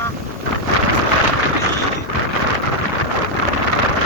зима.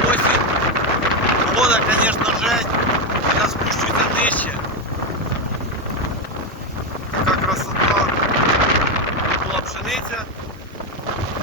І осінь. Погода, звісно, жесть. Я спущуся нижче. Така красота. Була пшениця.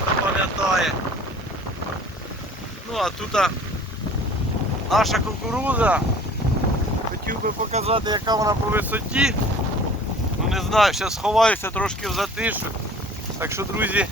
Хто пам'ятає. Ну а тут наша кукурудза. Хотів би показати, яка вона по висоті. Ну не знаю, зараз сховаюся трошки в затишок. Так що, друзі,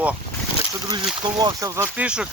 о, так що, друзі, сховався в затишок.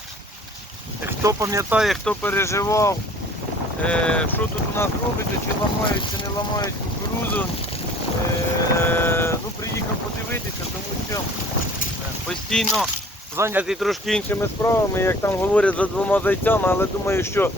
Хто пам'ятає, хто переживав, е, що тут у нас робиться, чи ламають, чи не ламають кукурузу. Е, ну, приїхав подивитися, тому що е, постійно зайнятий трошки іншими справами, як там говорять за двома зайцями, але думаю, що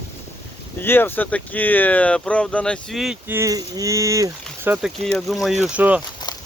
є все-таки е, правда на світі і все-таки я думаю, що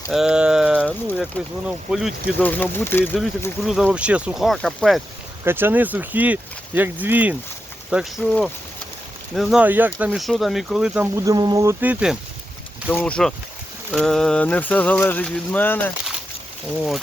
е, ну, якось воно по-людськи должно бути. І дивлюся, кукуруза взагалі суха, капець. Качани сухі, як дзвін. Так що не знаю, як там і що там і коли там будемо молотити, тому що е, не все залежить від мене. От.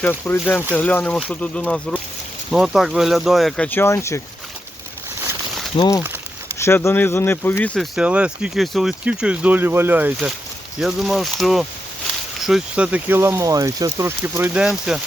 Зараз пройдемося, глянемо, що тут у нас робить. Ну отак виглядає качанчик. Ну, ще донизу не повісився, але скільки листків чогось долі валяється. Я думав, що щось все-таки ламають. Зараз трошки пройдемося,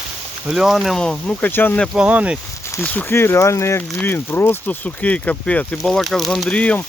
глянемо. Ну, качан непоганий і сухий, реально як дзвін. Просто сухий капець. І балакав з Андрієм.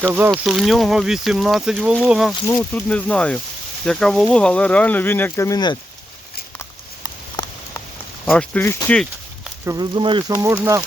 Казав, що в нього 18 волога. Ну тут не знаю, яка волога, але реально він як камінець. Аж тріщить. Щоб ви думали, що можна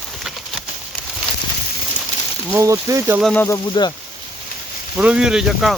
молотити, але треба буде провірити, яка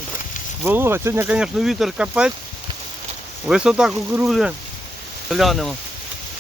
волога. Сьогодні, звісно, вітер капець. Висота кукурузи. Глянемо.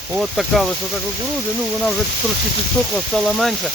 От така висота кукурузи. Ну вона вже трошки підсохла, стала менше.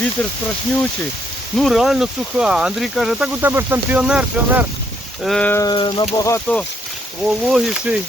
Вітер страшнючий. Ну реально суха. Андрій каже, так у тебе ж там піонер, піонер е, набагато вологіший.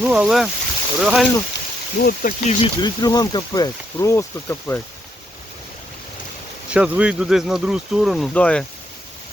Ну але реально ну от такий вітер. Вітрюган капець. Просто капець. Зараз вийду десь на другу сторону. Дає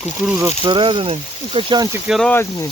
кукуруза всередині. Ну, качанчики різні.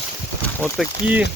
Отакі.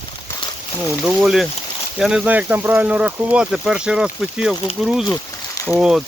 Ну, доволі. Я не знаю, як там правильно рахувати. Перший раз посіяв кукурузу. От.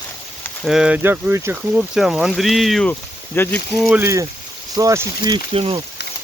Е, дякуючи хлопцям, Андрію, дяді Колі, Саші Піхтіну.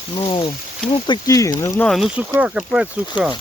Ну, ну такі, не знаю, ну суха, капець суха.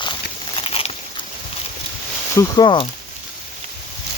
Суха.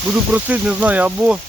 Буду просити, не знаю, або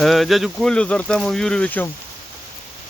е, дядю Колю з Артемом Юрійовичем,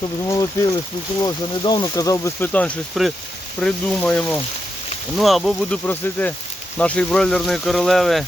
щоб змолотили, спілкувався недавно, казав без питань, щось при, придумаємо. Ну або буду просити нашої бройлерної королеви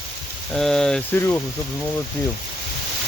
е, Серегу, щоб змолотив.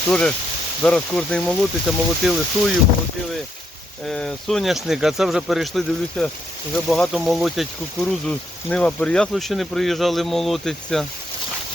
Теж зараз кожний молотиться, молотили сою, молотили е, соняшник, а це вже перейшли, дивлюся, вже багато молотять кукурузу. Нива Переяславщини приїжджали молотиться.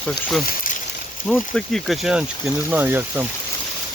Так що, ну такі качанчики, не знаю як там.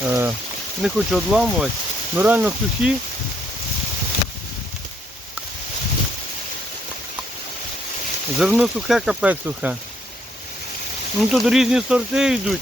Е, не хочу одламувати. Ну реально сухі. Зерно сухе, капець сухе. Ну тут різні сорти йдуть.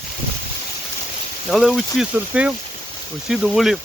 Але усі сорти, усі доволі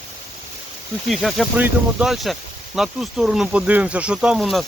сухі. Зараз ще проїдемо далі, на ту сторону подивимося, що там у нас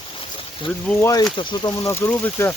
відбувається, що там у нас робиться.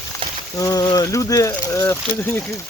Е, люди, е,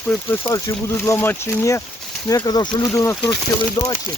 хто писав, чи будуть ламати чи ні. Ну, Я казав, що люди у нас трошки ледачі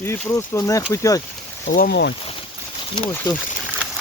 і просто не хочуть ламати. Ну, ось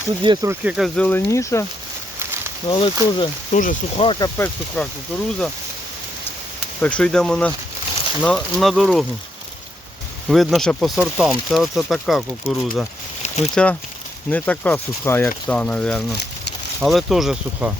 тут- є трошки якась зеленіша, але теж, теж суха, капець суха кукуруза. Так що йдемо на, на, на дорогу. Видно, що по сортам. Це оце така кукуруза. Ну ця не така суха, як та, мабуть. Але теж суха.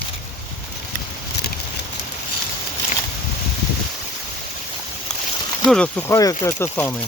Дуже суха, як це саме.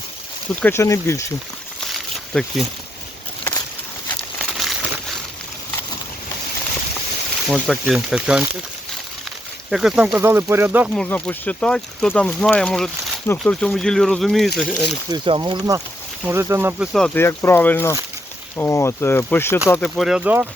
Тут качани більші. Такі. Ось такий качанчик. Якось там казали по рядах, можна посчитати. Хто там знає, може, ну хто в цьому ділі розуміється, Олексійся, можна, можете написати, як правильно от, е, посчитати по рядах.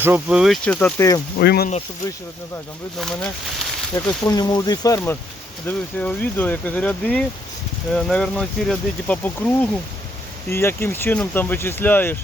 Щоб вищитати, іменно щоб вищитати, не знаю, там видно мене. Якось пам'ятаю молодий фермер, дивився його відео, якось ряди, е, ці ряди типу, по кругу. І яким чином там вичисляєш,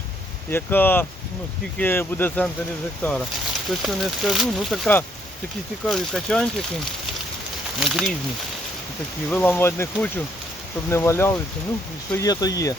яка ну, скільки буде центрів з гектара. Точно не скажу, ну така, такі цікаві качанчики. От різні. Такі виламувати не хочу, щоб не валялися. Ну, що є, то є.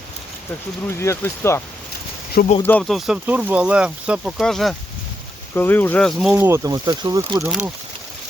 Так що, друзі, якось так. Що Бог дав, то все в турбо, але все покаже, коли вже змолотимось. Так що виходимо. Ну,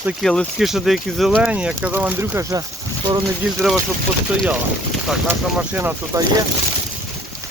таке, листки ще деякі зелені, як казав Андрюха, ще пару неділь треба, щоб постояла. Так, наша машина тут є.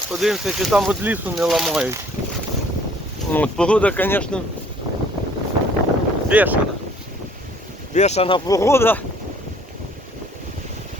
Подивимося, чи там від лісу не ламають. Ну, От, погода, звісно, бешена. Бешена погода.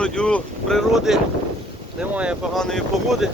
У природи немає поганої погоди.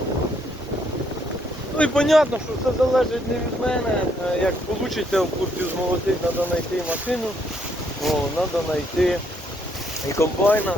Ну і зрозуміло, що все залежить не від мене. Як вийде в курсі змолотити, треба знайти машину, треба знайти і комбайна,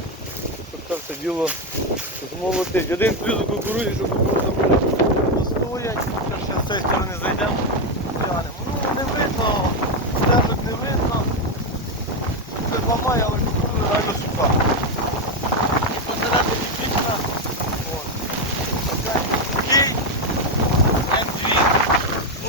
щоб це все діло змолотить. Один плюс у кукурузі, що кукуруза може стоять, ще з цієї сторони зайдемо. Ну, не видно, стежок не видно. Це зламає, але кукуруза реально суха. Посередині пічна. От. Опять такий. Як вітер.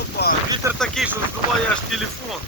Опа, вітер такий, що здуває аж телефон.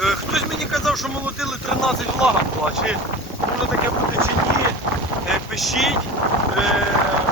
Е, Хтось мені казав, що молотили 13 влага була, чи може таке бути чи ні. Е, Пишіть.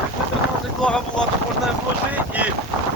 Якщо 13 влага була, то можна і вложити. І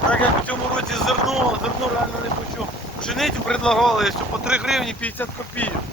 так як в цьому році зерно, зерно реально не почув. Пшеницю предлагали що по 3 гривні 50 копійок.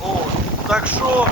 О, так що,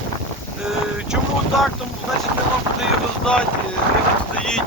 е, чому так, тому значить нема куди його здати, е, стоїть,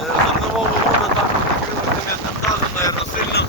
зернова угода там закрилася м'ятним газом, наверное, сильно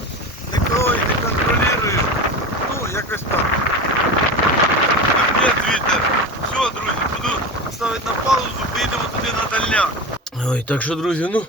не крою, не контролюю. Ну, якось так. Є вітер. Все, друзі, буду ставити на паузу, поїдемо туди на дальняк. Ой, так що, друзі, ну.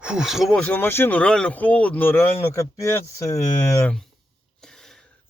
Фу, сховався в машину, реально холодно, реально капець. Е,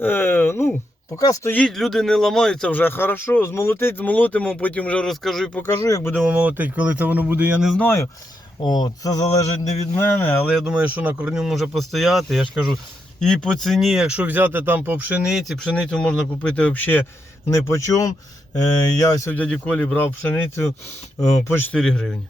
е, ну, поки стоїть, люди не ламаються вже хорошо. Змолотить, змолотимо, потім вже розкажу і покажу, як будемо молотити, коли це воно буде, я не знаю. О, це залежить не від мене, але я думаю, що на корню може постояти. Я ж кажу, і по ціні, якщо взяти там по пшениці, пшеницю можна купити взагалі не по чому. Е, я у дяді Колі брав пшеницю е, по 4 гривні.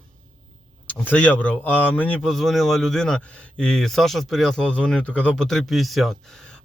Це я брав. А мені подзвонила людина, і Саша з Переяслава дзвонив, то казав по 3,50.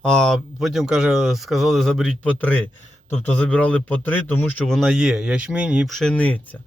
А потім каже, сказали, заберіть по 3. Тобто забирали по 3, тому що вона є. Ячмінь і пшениця.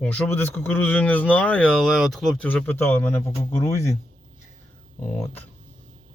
О, що буде з кукурузою, не знаю, але от хлопці вже питали мене по кукурузі. От.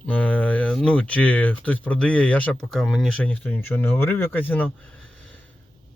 Е, ну, чи хтось продає, я ще поки мені ще ніхто нічого не говорив, яка ціна.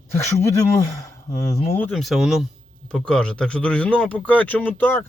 Так що будемо е, змолотимося, воно покаже. Так що, друзі, ну а поки чому так?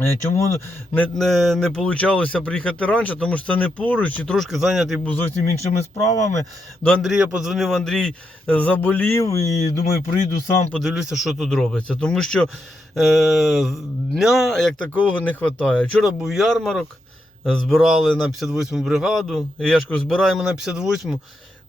Е, Чому не, не, не вийшло приїхати раніше, тому що це не поруч і трошки зайнятий був зовсім іншими справами. До Андрія подзвонив, Андрій е, заболів і думаю, приїду сам, подивлюся, що тут робиться. Тому що е, дня як такого не вистачає. Вчора був ярмарок, збирали на 58-му бригаду. І я ж кажу, збираємо на 58-му,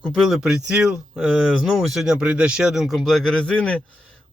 купили приціл. Е, знову сьогодні прийде ще один комплект резини.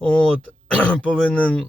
От, повинен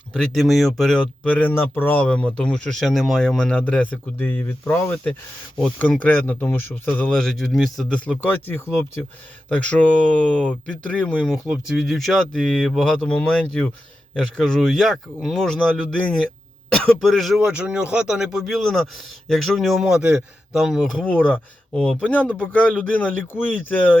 прийти, ми його пере- перенаправимо, тому що ще немає в мене адреси, куди її відправити. От конкретно, тому що все залежить від місця дислокації хлопців. Так що підтримуємо хлопців і дівчат, і багато моментів. Я ж кажу, як можна людині переживати, що в нього хата не побілена, якщо в нього мати там хвора. О, понятно, поки людина лікується,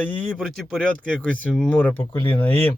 її про ті порядки якось море по коліна. І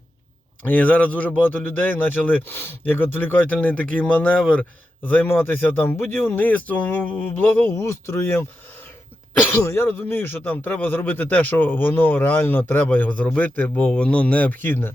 і зараз дуже багато людей почали як відвлікательний такий маневр займатися там будівництвом, благоустроєм. Я розумію, що там треба зробити те, що воно реально треба його зробити, бо воно необхідне.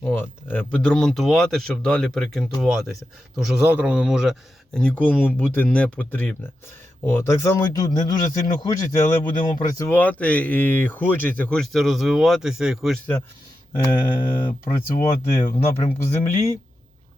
От, е, підремонтувати, щоб далі перекінтуватися. Тому що завтра воно може нікому бути не потрібне. О, так само і тут не дуже сильно хочеться, але будемо працювати і хочеться, хочеться розвиватися, і хочеться працювати в напрямку землі.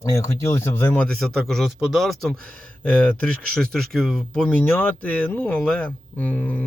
Е, Хотілося б займатися також господарством, е, трішки щось трішки поміняти. Ну, але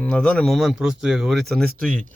на даний момент просто, як говориться, не стоїть.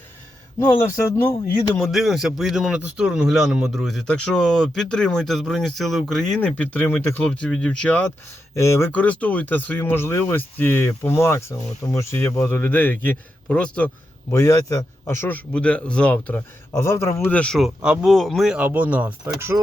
Ну, але все одно їдемо, дивимося, поїдемо на ту сторону, глянемо, друзі. Так що підтримуйте Збройні Сили України, підтримуйте хлопців і дівчат, е, використовуйте свої можливості по максимуму, тому що є багато людей, які просто бояться, а що ж буде завтра. А завтра буде що? Або ми, або нас. Так що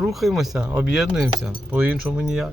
рухаємося, об'єднуємося, по-іншому ніяк.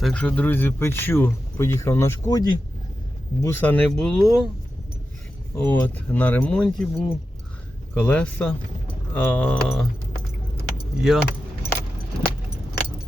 Так що, друзі, печу, поїхав на шкоді. Буса не було. От, на ремонті був. Колеса. А, я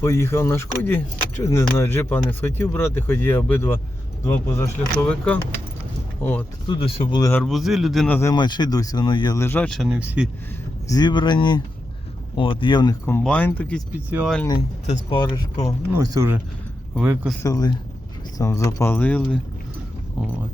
поїхав на шкоді. Чого не знаю, джипа не схотів брати, хоч є обидва два позашляховика. От. Тут ось були гарбузи, людина займає, ще й досі воно є лежать, ще не всі зібрані. От, є в них комбайн такий спеціальний, це з паришком. Ну ось вже викосили, щось там запалили. От.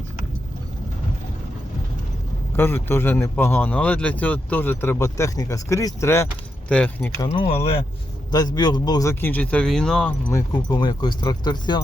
Кажуть, теж непогано. Але для цього теж треба техніка. Скрізь треба техніка. Ну, але дасть Бог, Бог закінчиться війна, ми купимо якогось тракторця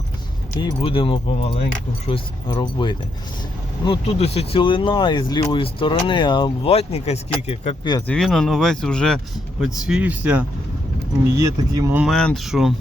і будемо помаленьку щось робити. Ну тут ось цілина і з лівої сторони, а ватника скільки, капець. І він воно весь вже оцвівся. Є такий момент, що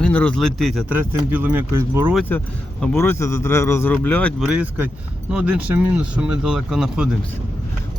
він розлетиться. Треба з цим ділом якось боротися, а боротися то треба розробляти, бризкати. Ну, один ще мінус, що ми далеко знаходимося.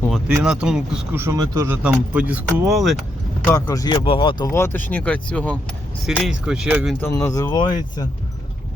От. І на тому куску, що ми теж там подіскували, також є багато ваточника цього сирійського, чи як він там називається.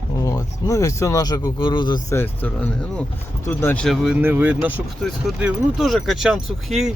От. Ну і це наша кукурудза з цієї сторони. Ну, тут наче не видно, щоб хтось ходив. Ну теж качан сухий.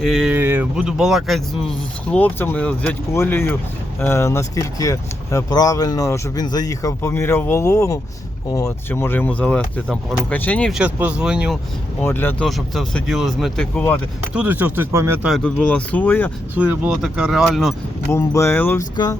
І буду балакати з, з хлопцями, з дядь Колею, е, наскільки е, правильно, щоб він заїхав, поміряв вологу. От, чи може йому завести там пару качанів, зараз позвоню, от, для того, щоб це все діло зметикувати. Тут ось хтось пам'ятає, тут була соя. Соя була така реально бомбейловська.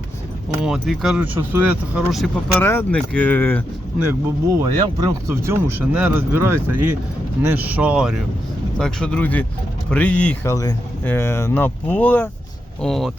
От, і кажуть, що соя це хороший попередник, е, ну як бобова. Я просто в цьому ще не розбираюся і не шарю. Так що, друзі, приїхали е, на поле. От.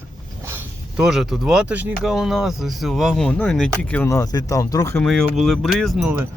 Теж тут ваточника у нас, ось вагон, ну і не тільки у нас, і там. Трохи ми його були бризнули.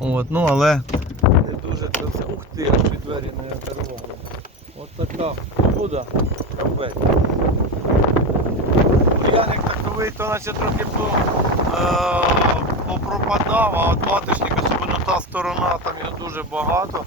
От, ну але не дуже це все. Ух ти, двері не оторвали. От така погода, капець. Бур'яник то наче трохи по, е, попропадав, а от ваточник, особливо та сторона, там його дуже багато.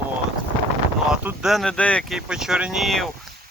От. Ну а тут де-не-де який почорнів.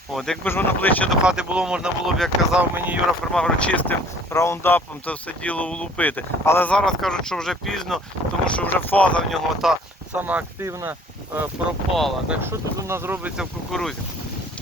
От, якби ж воно ближче до хати було, можна було б, як казав мені Юра Фермагро, чистим раундапом це все діло улупити. Але зараз кажуть, що вже пізно, тому що вже фаза в нього та сама активна е, пропала. Так що тут у нас робиться в кукурузі?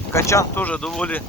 Качан теж доволі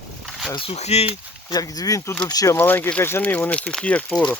е, сухий, як дзвін, тут взагалі маленькі качани, вони сухі, як порох.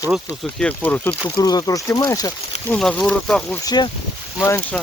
Просто сухі, як порох. Тут кукуруза трошки менша, ну на зворотах взагалі менша.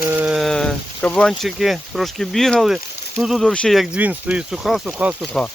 Е, кабанчики трошки бігали. Ну тут взагалі як дзвін стоїть суха, суха, суха.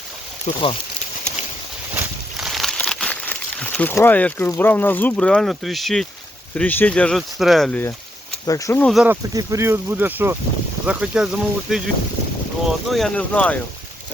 Суха. Суха, я ж кажу, брав на зуб, реально тріщить, тріщить аж відстрелює. Так що ну зараз такий період буде, що захотять замовити. О, ну я не знаю.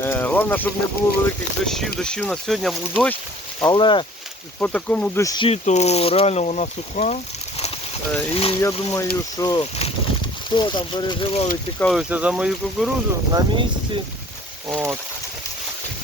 Е, головне, щоб не було великих дощів. Дощів у нас сьогодні був дощ, але по такому дощі то реально вона суха. Е, і я думаю, що хто там переживав і цікавився за мою кукурудзу на місці. От.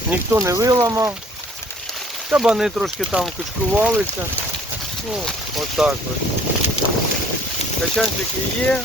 Ніхто не виламав. Кабани трошки там кучкувалися. Ну, отак от. Качанчики є.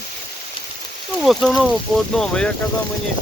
Ну, в основному по одному. Я казав мені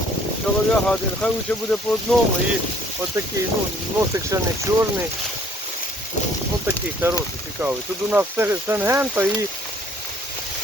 чоловіка один, хай лучше буде по одному і отакий, ну, носик ще не чорний. Ну такий хороший, цікавий. Тут у нас сенгента і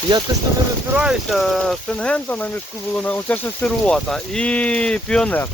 я точно не розбираюся, сенгента на мішку було на оця ще сирувата і піонер.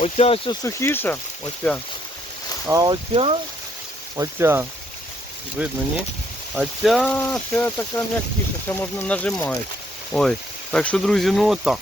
Оця ось сухіша, оця. А оця, оця, видно, ні? А ця ще така м'якіша, ще можна нажимати. Ой. Так що, друзі, ну отак.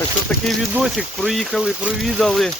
Так що такий відосик, проїхали, провідали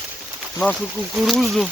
нашу кукурузу.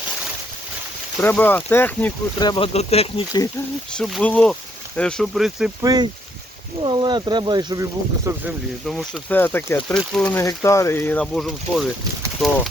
Треба техніку, треба до техніки, щоб було, е, що прицепити. Ну, але треба і щоб і був кусок землі. Тому що це таке 3,5 гектари і на Божому слові, то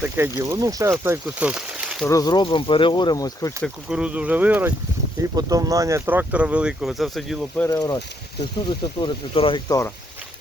таке діло. Ну, ще цей кусок розробимо, переоримо, хочеться кукурудзу вже виграти і потім наняти трактора великого, це все діло переорати. Тут це теж півтора гектара.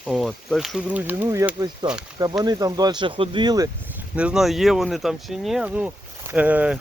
От. Так що, друзі, ну якось так. Кабани там далі ходили, не знаю, є вони там чи ні. Ну, е,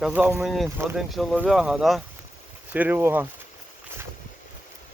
казав мені один чоловіка, да? Серега.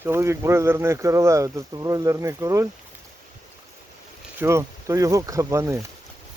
Чоловік бройлерної королеви, тобто бройлерний король, що то його кабани.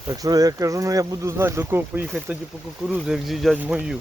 Так що я кажу, ну я буду знати до кого поїхати тоді по кукурудзу, як з'їдять мою.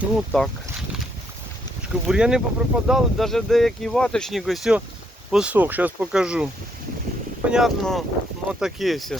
Ну так. Бур'яни попропадали, навіть деякий ваточник ось о посох, зараз покажу. Понятно, ну таке все.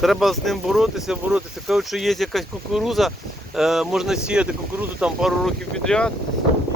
Треба з ним боротися, боротися. Кажуть, що є якась кукуруза, е, можна сіяти кукурузу там пару років підряд,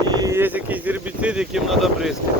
і є якийсь гербіцид, яким треба бризкати.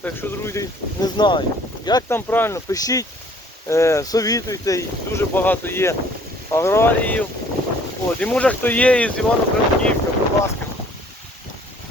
Так що, друзі, не знаю. Як там правильно, пишіть, е, совітуйте, дуже багато є аграріїв. От. І може хто є із Івано-Франківська, будь ласка,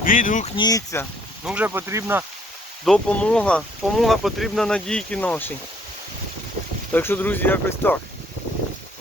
відгукніться. Ну вже потрібна допомога. Допомога потрібна надійки нашій. Так що, друзі, якось так.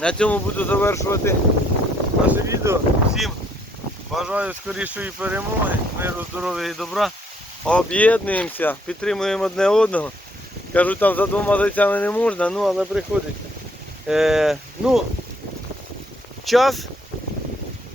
На цьому буду завершувати наше відео. Всім бажаю скорішої перемоги, миру, здоров'я і добра. Об'єднуємося, підтримуємо одне одного. Кажу, там за двома зайцями не можна, ну але приходить. Е, ну, час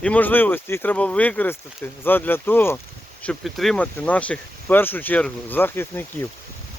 і можливості їх треба використати задля того, щоб підтримати наших в першу чергу захисників.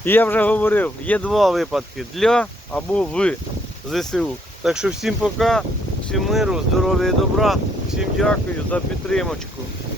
І я вже говорив, є два випадки для або в ЗСУ. Так що всім пока, всім миру, здоров'я і добра, всім дякую за підтримочку.